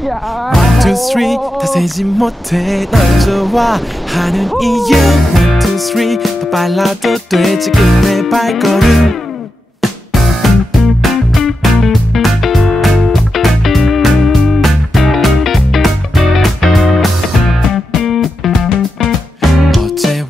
One, two, three 다 세지 못해. 널 좋아하는 이유. One, two, three 더 빨라도 돼 지금 내 발걸음.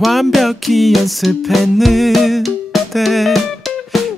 완벽히 연습했는데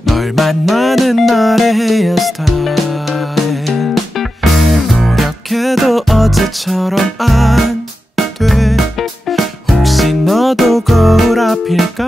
널 만나는 날의 헤어스타일 어제처럼 안 돼. 혹시 너도 거울 앞일까?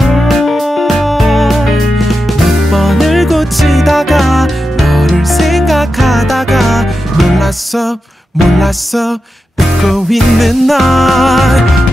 몇 번을 고치다가 너를 생각하다가 몰랐어 몰랐어. 웃고 있는 날.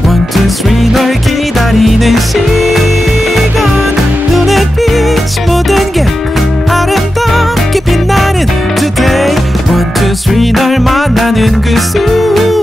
One, two, three 널 기다리는 시 그 수위 날 만나는 그 순간